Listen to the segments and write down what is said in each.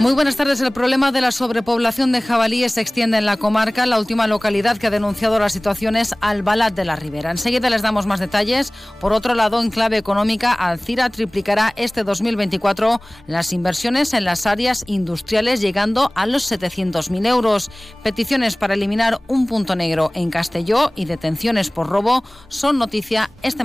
Muy buenas tardes. El problema de la sobrepoblación de jabalíes se extiende en la comarca. La última localidad que ha denunciado la situación es Albalat de la Ribera. Enseguida les damos más detalles. Por otro lado, en clave económica, Alcira triplicará este 2024 las inversiones en las áreas industriales, llegando a los 700.000 euros. Peticiones para eliminar un punto negro en Castelló y detenciones por robo son noticia este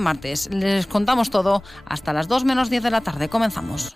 martes. Les contamos todo hasta las 2 menos 10 de la tarde. Comenzamos.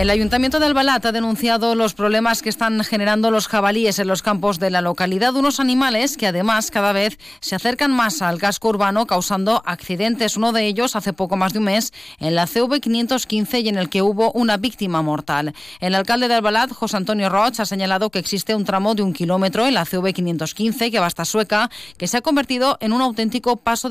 El Ayuntamiento de Albalat ha denunciado los problemas que están generando los jabalíes en los campos de la localidad, unos animales que además cada vez se acercan más al casco urbano causando accidentes. Uno de ellos hace poco más de un mes en la CV 515 y en el que hubo una víctima mortal. El alcalde de Albalat, José Antonio Roch, ha señalado que existe un tramo de un kilómetro en la CV 515 que va hasta Sueca, que se ha convertido en un auténtico paso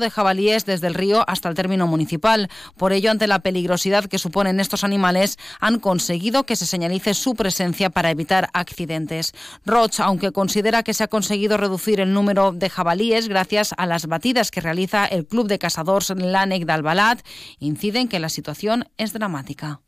de jabalíes desde el río hasta el término municipal. Por ello, ante la peligrosidad que suponen estos animales, han conseguido que se señalice su presencia para evitar accidentes. Roch, aunque considera que se ha conseguido reducir el número de jabalíes gracias a las batidas que realiza el Club de Cazadores Lanec d'Albalat, incide en que la situación es dramática.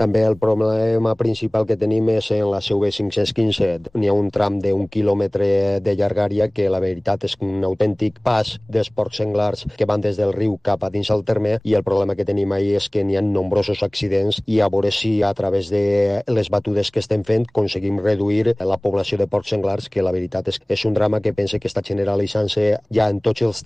També el problema principal que tenim és en la CV 515. N'hi ha un tram d'un quilòmetre de llargària que la veritat és un autèntic pas dels porcs senglars que van des del riu cap a dins el terme i el problema que tenim ahir és que n'hi ha nombrosos accidents i a veure si a través de les batudes que estem fent aconseguim reduir la població de porcs senglars que la veritat és, és un drama que pense que està generalitzant-se ja en tots els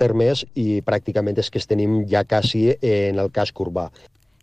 termes i pràcticament és que es tenim ja quasi en el casc urbà.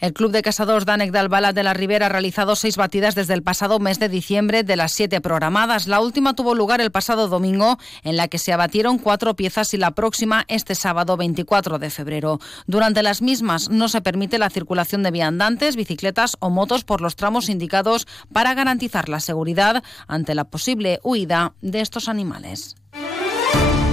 El Club de Cazadores Danek de de la Ribera ha realizado seis batidas desde el pasado mes de diciembre de las siete programadas. La última tuvo lugar el pasado domingo, en la que se abatieron cuatro piezas y la próxima este sábado 24 de febrero. Durante las mismas no se permite la circulación de viandantes, bicicletas o motos por los tramos indicados para garantizar la seguridad ante la posible huida de estos animales.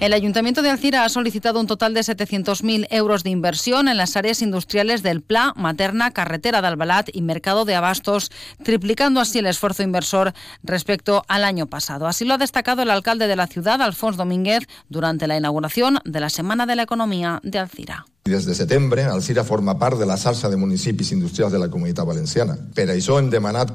El Ayuntamiento de Alcira ha solicitado un total de 700.000 euros de inversión en las áreas industriales del Pla, Materna, Carretera de Albalat y Mercado de Abastos, triplicando así el esfuerzo inversor respecto al año pasado. Así lo ha destacado el alcalde de la ciudad, Alfonso Domínguez, durante la inauguración de la Semana de la Economía de Alcira. Des de setembre, Alcira forma part de la xarxa de municipis industrials de la Comunitat Valenciana. Per això hem demanat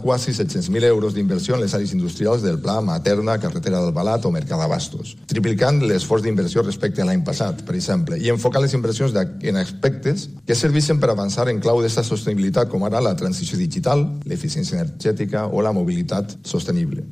quasi 700.000 euros d'inversió en les àrees industrials del Pla, Materna, Carretera del Balat o Mercat d'Abastos, triplicant l'esforç d'inversió respecte a l'any passat, per exemple, i enfocar les inversions en aspectes que serveixen per avançar en clau d'esta sostenibilitat, com ara la transició digital, l'eficiència energètica o la mobilitat sostenible.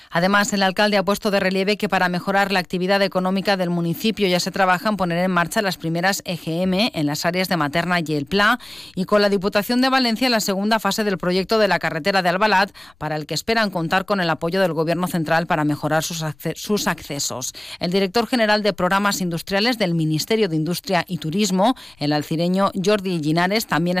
Además, el alcalde ha puesto de relieve que para mejorar la actividad económica del municipio ya se trabaja en poner en marcha las primeras EGM en las áreas de Materna y el Pla y con la Diputación de Valencia en la segunda fase del proyecto de la carretera de Albalat para el que esperan contar con el apoyo del Gobierno central para mejorar sus, sus accesos. El director general de programas industriales del Ministerio de Industria y Turismo, el alcireño Jordi Ginares, también ha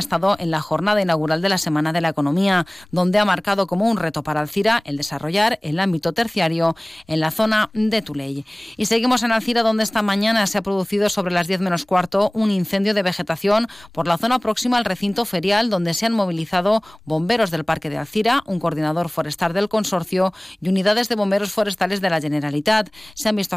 estado en la jornada inaugural de la Semana de la Economía, donde ha marcado como un reto para Alcira el desarrollar el ámbito terciario en la zona de Tuley. Y seguimos en Alcira, donde esta mañana se ha producido sobre las 10 menos cuarto un incendio de vegetación por la zona próxima al recinto ferial, donde se han movilizado bomberos del Parque de Alcira, un coordinador forestal del consorcio y unidades de bomberos forestales de la Generalitat. Se han visto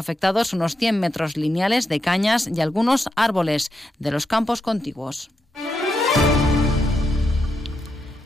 afectados unos 100 metros lineales de cañas y algunos árboles de los campos contiguos.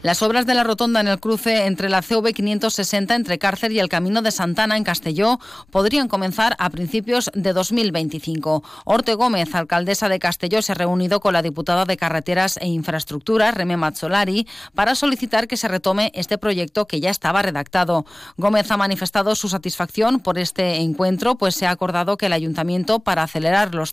Las obras de la rotonda en el cruce entre la CV 560 entre Cárcer y el Camino de Santana en Castelló podrían comenzar a principios de 2025. Orte Gómez, alcaldesa de Castelló, se ha reunido con la diputada de Carreteras e Infraestructuras, Remé Mazzolari, para solicitar que se retome este proyecto que ya estaba redactado. Gómez ha manifestado su satisfacción por este encuentro, pues se ha acordado que el ayuntamiento, para acelerar los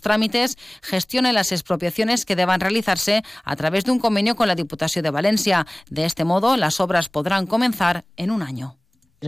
trámites, gestione las expropiaciones que deban realizarse a través de un convenio con la Diputación de Valencia. Este modo, las obras podrán comenzar en un año.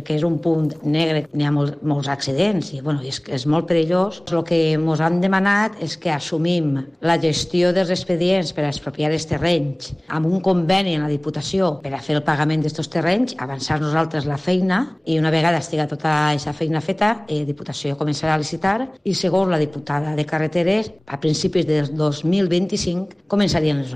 que és un punt negre, n'hi ha molt, molts accidents i bueno, és, és molt perillós. El que ens han demanat és que assumim la gestió dels expedients per a expropiar els terrenys amb un conveni en la Diputació per a fer el pagament d'aquests terrenys, avançar nosaltres la feina i una vegada estiga tota aquesta feina feta, eh, Diputació començarà a licitar i segons la diputada de Carreteres, a principis del 2025 començarien les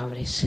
obres.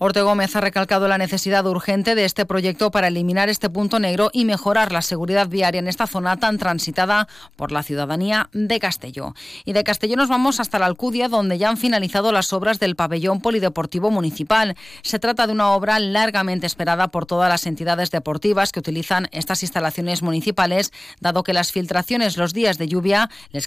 Orte Gómez ha recalcado la necesidad urgente de este proyecto para eliminar este punto negro y mejorar la seguridad viaria en esta zona tan transitada por la ciudadanía de Castelló. Y de Castelló nos vamos hasta la Alcudia, donde ya han finalizado las obras del pabellón polideportivo municipal. Se trata de una obra largamente esperada por todas las entidades deportivas que utilizan estas instalaciones municipales, dado que las filtraciones los días de lluvia les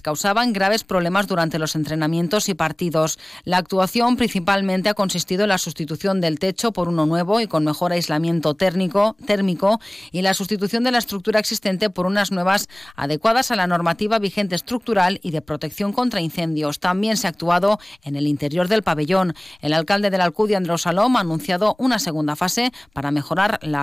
causaban graves problemas durante los entrenamientos y partidos. La actuación principalmente ha consistido en la sustitución del techo por uno nuevo y con mejor aislamiento térmico, térmico y la sustitución de la estructura existente por unas nuevas adecuadas a la normativa vigente estructural y de protección contra incendios. También se ha actuado en el interior del pabellón. El alcalde de la Alcudia, Andreu Salom, ha anunciado una segunda fase para mejorar la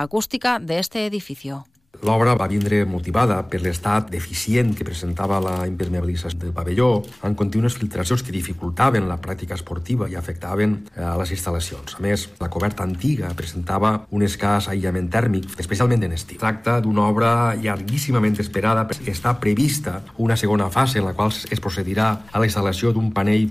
acústica de este edificio. L'obra va vindre motivada per l'estat deficient que presentava la impermeabilització del pavelló, en contínues filtracions que dificultaven la pràctica esportiva i afectaven eh, a les instal·lacions. A més, la coberta antiga presentava un escàs aïllament tèrmic, especialment en estiu. Tracta d'una obra llarguíssimament esperada. Està prevista una segona fase en la qual es procedirà a la instal·lació d'un panell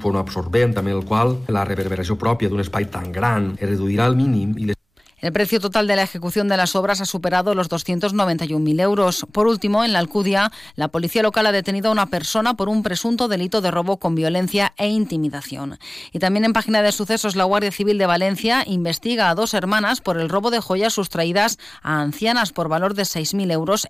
fonoabsorbent amb el qual la reverberació pròpia d'un espai tan gran es reduirà al mínim i les El precio total de la ejecución de las obras ha superado los 291.000 euros. Por último, en la Alcudia, la policía local ha detenido a una persona por un presunto delito de robo con violencia e intimidación. Y también en página de sucesos, la Guardia Civil de Valencia investiga a dos hermanas por el robo de joyas sustraídas a ancianas por valor de 6.000 euros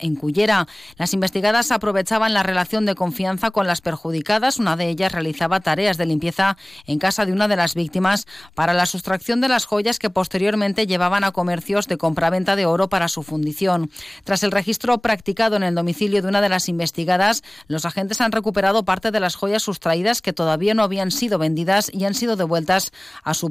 en Cullera. Las investigadas aprovechaban la relación de confianza con las perjudicadas. Una de ellas realizaba tareas de limpieza en casa de una de las víctimas para la sustracción de las joyas que posteriormente llevaban a comercios de compraventa de oro para su fundición. Tras el registro practicado en el domicilio de una de las investigadas, los agentes han recuperado parte de las joyas sustraídas que todavía no habían sido vendidas y han sido devueltas a su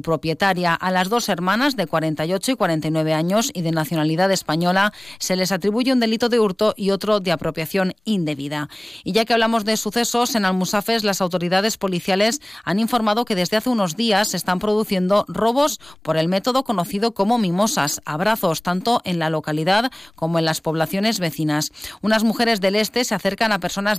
propietaria. A las dos hermanas de 48 y 49 años y de nacionalidad española se les atribuye un delito de hurto y otro de apropiación indebida. Y ya que hablamos de sucesos, en Almusafes las autoridades policiales han informado que desde hace unos días se están produciendo robos por el método conocido como mimo abrazos, tanto en la localidad como en las poblaciones vecinas. Unas mujeres del este se acercan a personas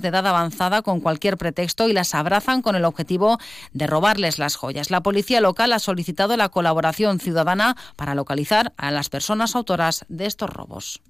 de edad avanzada con cualquier pretexto y las abrazan con el objetivo de robarles las joyas. La policía local ha solicitado la colaboración ciudadana para localizar a las personas autoras de estos robos.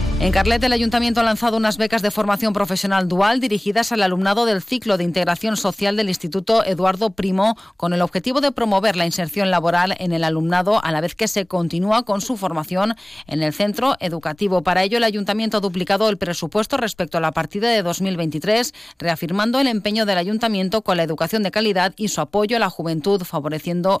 En Carlet, el Ayuntamiento ha lanzado unas becas de formación profesional dual dirigidas al alumnado del ciclo de integración social del Instituto Eduardo Primo, con el objetivo de promover la inserción laboral en el alumnado a la vez que se continúa con su formación en el centro educativo. Para ello, el Ayuntamiento ha duplicado el presupuesto respecto a la partida de 2023, reafirmando el empeño del Ayuntamiento con la educación de calidad y su apoyo a la juventud, favoreciendo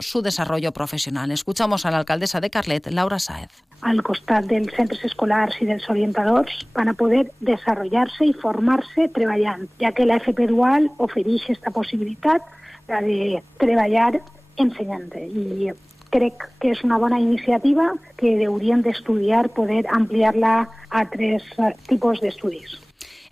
su desarrollo profesional. Escuchamos a la alcaldesa de Carlet, Laura Saez. al costat dels centres escolars i dels orientadors van a poder desarrollar-se i formar-se treballant, ja que la FP Dual ofereix aquesta possibilitat la de treballar ensenyant. I crec que és una bona iniciativa que hauríem d'estudiar, poder ampliar-la a tres tipus d'estudis.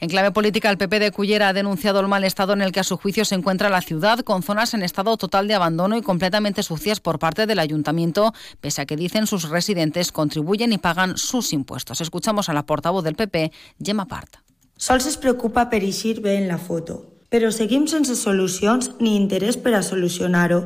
En clave política, el PP de Cullera ha denunciado el mal estado en el que a su juicio se encuentra la ciudad, con zonas en estado total de abandono y completamente sucias por parte del ayuntamiento, pese a que dicen sus residentes contribuyen y pagan sus impuestos. Escuchamos a la portavoz del PP, Gemma Part. Sols es preocupa per eixir bé en la foto, però seguim sense solucions ni interès per a solucionar-ho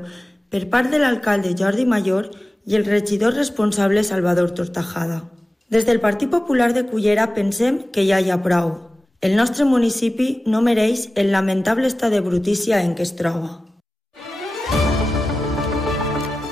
per part de l'alcalde Jordi Mayor i el regidor responsable Salvador Tortajada. Des del Partit Popular de Cullera pensem que ja hi ha prou. El nostre municipi no mereix el lamentable estat de brutícia en què es troba.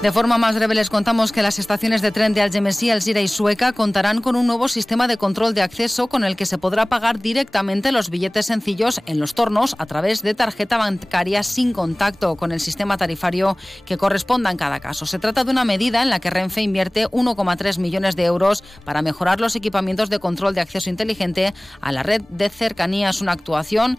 De forma más breve les contamos que las estaciones de tren de Algemesí, Alzira y Sueca contarán con un nuevo sistema de control de acceso con el que se podrá pagar directamente los billetes sencillos en los tornos a través de tarjeta bancaria sin contacto con el sistema tarifario que corresponda en cada caso. Se trata de una medida en la que Renfe invierte 1,3 millones de euros para mejorar los equipamientos de control de acceso inteligente a la red de cercanías, una actuación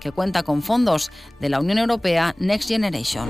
que cuenta con fondos de la Unión Europea Next Generation.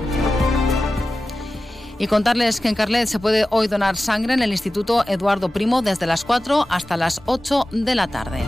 Y contarles que en Carlet se puede hoy donar sangre en el Instituto Eduardo Primo desde las 4 hasta las 8 de la tarde.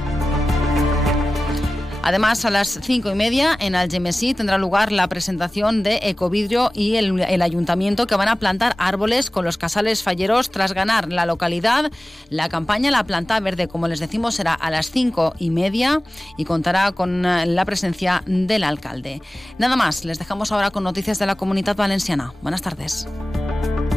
Además, a las cinco y media en Algemesí tendrá lugar la presentación de Ecovidrio y el, el ayuntamiento que van a plantar árboles con los casales falleros tras ganar la localidad. La campaña La Planta Verde, como les decimos, será a las cinco y media y contará con eh, la presencia del alcalde. Nada más, les dejamos ahora con noticias de la comunidad valenciana. Buenas tardes.